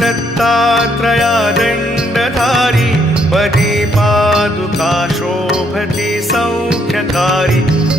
दत्तात्रयादण्डधारी दण्डधारी पदी पादुका शोभति सौख्यकारी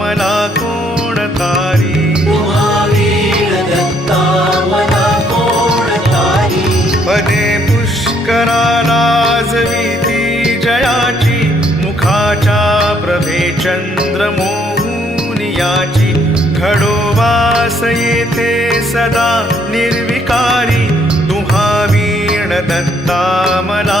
सदा निर्विकारी तुम्हा वीण दत्ता मला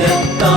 दत्ता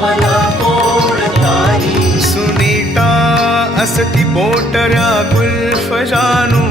मला कोणतारी सुनीता असती पोटऱ्या गुल्फ जानू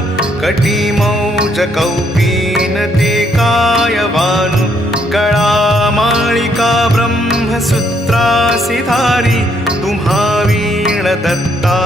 कटी मौज कौपीन ते कायवानु. कळा माळिका ब्रह्मसूत्रासी धारी तुम्हा वीण दत्ता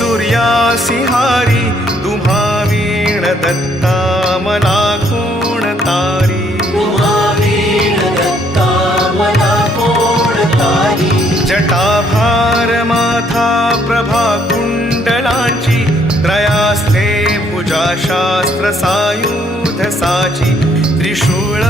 सूर्यासिहारी तुम्हा वीण दत्ता मला कोणतारी महावीर दत्ता मला कोणतारी जटाभार माथा प्रभा कुंडलांची त्रयास्ते भुजा शास्त्र सायुध साची। त्रिशूळ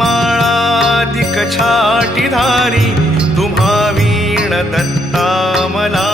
माळादिक छाटीधारी तुम्हा वीण दत्ता मला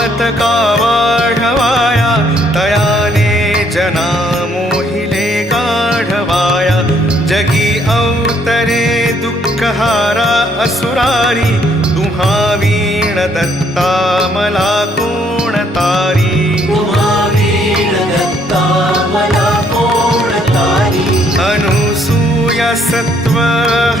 अनुसूया सत्वहारावयासी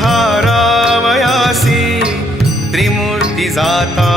त्रिमूर्ती जाता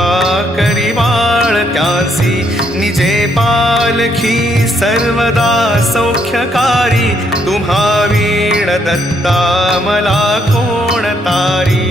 करिवाळ त्यासी निजे पालखी सर्वदा सौख्यकारी तुम्हा वीण दत्ता मला कोणतारी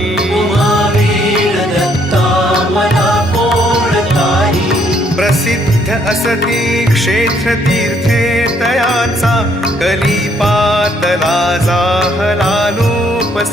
प्रसिद्ध असती क्षेत्र तीर्थे तयाचा कलिपातला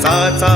जाहलालोपसाचा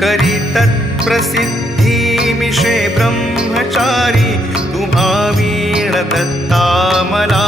करी तत्प्रसिद्धी मिशे ब्रह्मचारी तुम्हा वीण दत्ता मला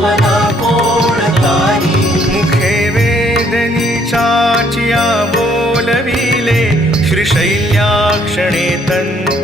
मला कोणतारी मुखे वेदनीचाचिया बोलविले श्रीशैल्याक्षणे तंतु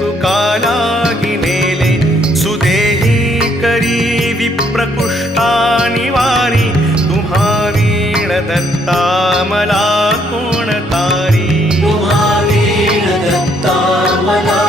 मला कोणतारी महावीर दत्ता मला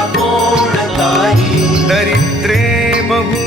दरिद्रे बहु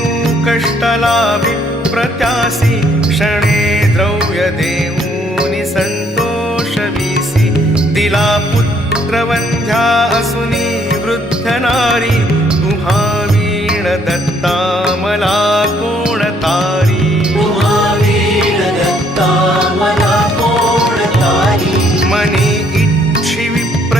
कष्टला विप्रत्यासी क्षणे द्रव्य देऊनि संतोष विसी। दिला पुत्रवंध्या असुनी वृद्ध नारी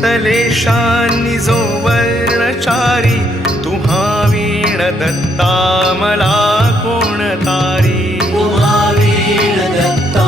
तृप्तलेशांनी जो वर्णचारी तुम्हा वीण दत्ता मला कोणतारी महावीर दत्ता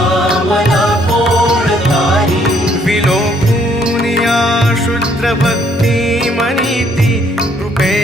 मला कोणतारी विलोपुनिया शुद्र भक्ती मनीती कृपे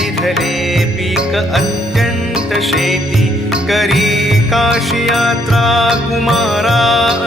दिधले पीक अत्यंत शेती करी काशी यात्रा कुमारा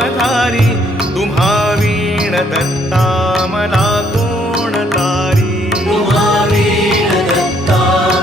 अधारी तुम्हा वीण दत्ता मला कोण तारी महावीर दत्ता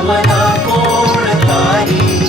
मला कोण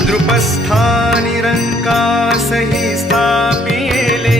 नृपस्थानी रंकासही स्थापिले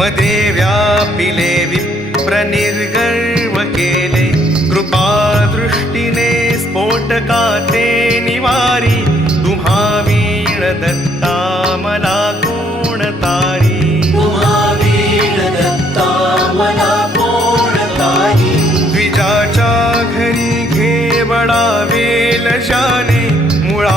मदे व्यापिले विप्रनिर्गर्व केले कृपा दृष्टीने स्फोटका ते निवारी तुम्हा वीण दत्ता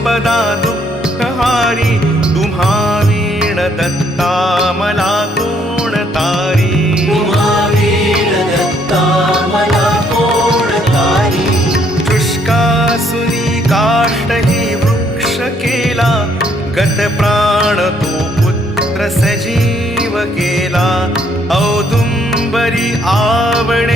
संतती संपदा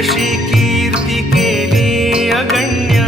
अशी कीर्ती केली अगण्य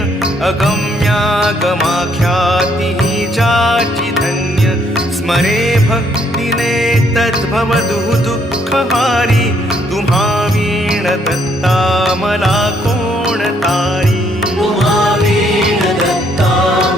अगम्यागमाख्याती ही जाची धन्य. स्मरे भक्तीने तद्भवदु दुःखहारी तुम्हा वीण दत्ता मला कोण तारी तुम्हा वीण दत्ता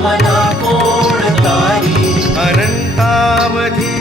मला कोण तारी अनंतावधी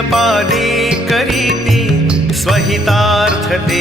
जपादी करीती स्वहितार्थ ते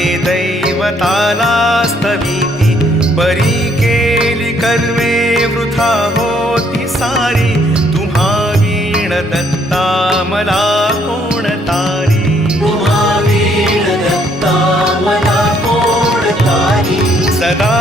परी केली कर्मे वृथा होती सारी तुम्हा वीण दत्ता मला कोण तारी। तुम्हा वीण दत्ता मला कोण तारी। सदा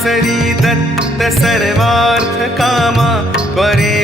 सरी दत्त सर्वार्थ कामा त्वरे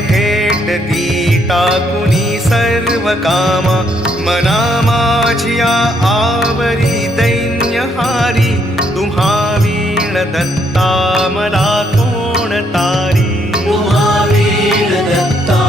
कामा मना माझिया आवरी दैन्यहारी तुम्हा वीण दत्ता मला कोण तारी? तुम्हा वीण दत्ता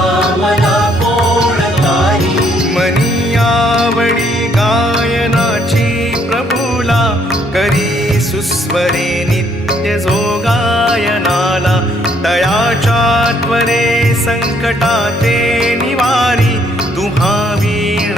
मला कोण तारी? मनी आवडी गायनाची प्रभूला करी सुस्वरे नित्य जो गायनाला तयाच्या त्वरे संकटा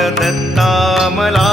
दत्ता मला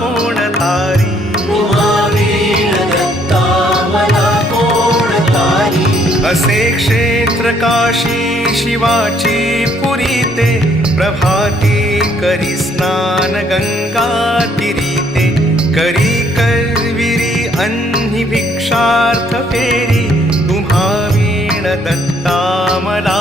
कोण तारी? तुम्हा वीण दत्ता मला कोण तारी? असे क्षेत्र काशी शिवाची पुरी ते प्रभाती करी स्नान गंगा तिरीते. करी करविरी अन्ही भिक्षार्थ फेरी तुम्हा वीण दत्ता मला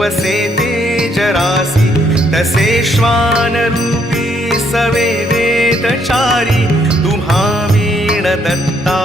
वसे ते जरासी तसे श्वानरूपी सवे वेदचारी तुम्हा वीण दत्ता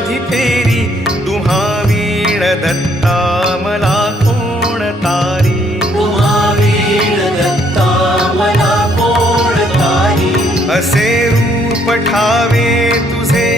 निमिषाधी फेरी तुम्हा वीण दत्ता मला कोण तारी? तुम्हा वीण दत्ता मला कोण तारी? असे रूप ठावे तुझे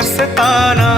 असताना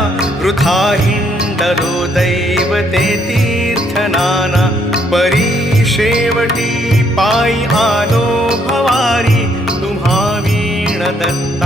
वृथा हिंडलो दैवते तीर्थनाना परी शेवटी पायी आलो भवारी तुम्हा वीण दत्ता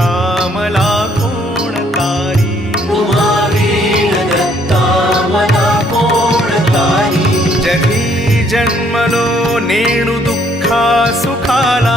नेणु दुःखा सुखाला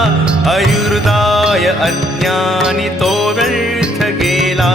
आयुर्दाय अज्ञानी तो व्यर्थ गेला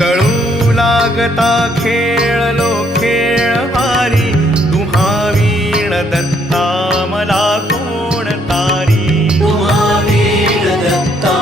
कळू लागता खेळलो खेळ हारी तुम्हा वीण दत्ता मला कोण तारी तुम्हा वीण दत्ता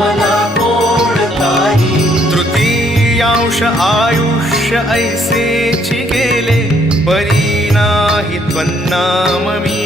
मला कोण तारी तृतीयांश आयुष्य ऐसेची गेले परी नाही त्वन्नाम मी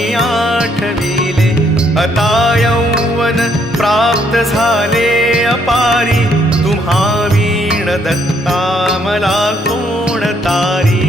आता यौवन प्राप्त झाले अपारी. तुम्हा वीण दत्ता मला कोण तारी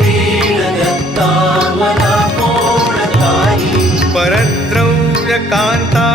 वीण दत्ता मला कोण तारी परद्रव्य कांता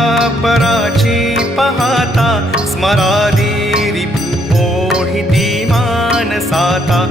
पराची पाहता. स्मरादी रिपू ओढिती मानसाता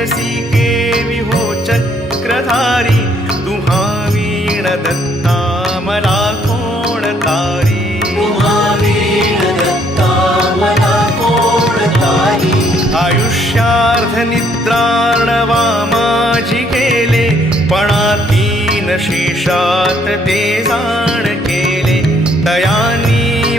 भेटसी केवी हो चक्रधारी तुम्हा वीण दत्ता मला कोण तारी? तुम्हा वीण दत्ता मला कोण तारी? आयुष्यार्ध निद्रार्णवा माझी गेले पणा तीन शेषात ते जाण केले. तयानी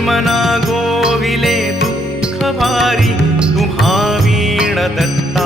मना गोविले दुःख भारी तुम्हा वीण दत्ता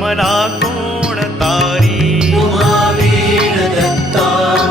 मला कोण तारी? महावीर दत्ता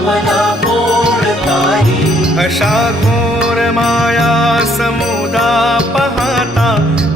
मला कोण तारी अशा घोर माया समुदा पाहता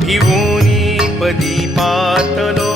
भिवूनी पदी पातलो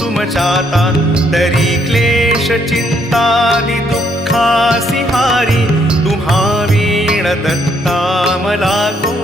तुमच्याता तरी क्लेश चिंतादि दुःखा सिहारी तुम्हा वीण दत्ता मला कोण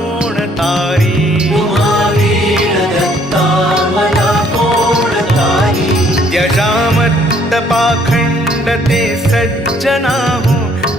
पाखंड ते सज्जना हो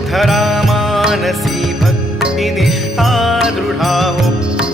धरा मानसी भक्ती निष्ठा दृढा हो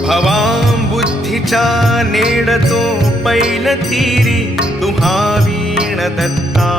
भवां बुद्धीच्या नेडतो पैल तीरी तुम्हा वीण दत्ता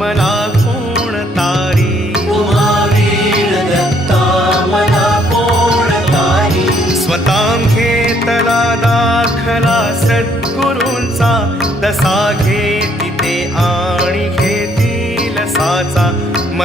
मला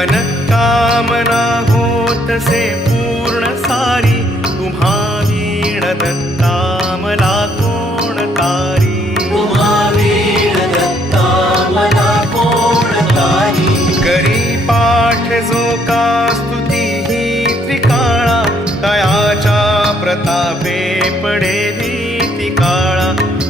मन कामना होत से पूर्ण सारी तुम्हा वीण दत्ता मला कोण तारी? तुम्हा वीण दत्ता मला कोण तारी? करी पाठ जो का स्तुती ही त्रिकाळा तयाच्या प्रतापे पडे भीती काळा.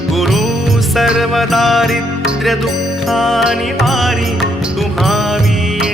गुरु सर्व दारिद्र्य दुःखानि वारी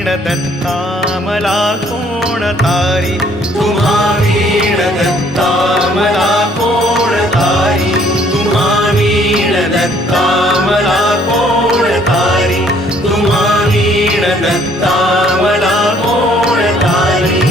वीण दत्ता मला कोण तारी तुम्हा वीण दत्ता मला कोण तारी तुम्हा वीण दत्ता मला कोण तारी तुम्हा वीण दत्ता मला कोण तारी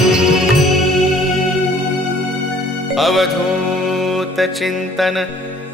अवधूत चिंतन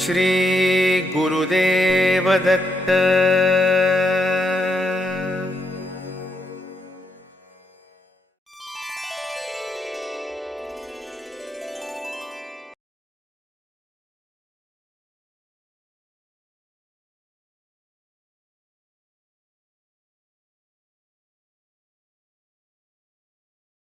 श्री गुरुदेव दत्त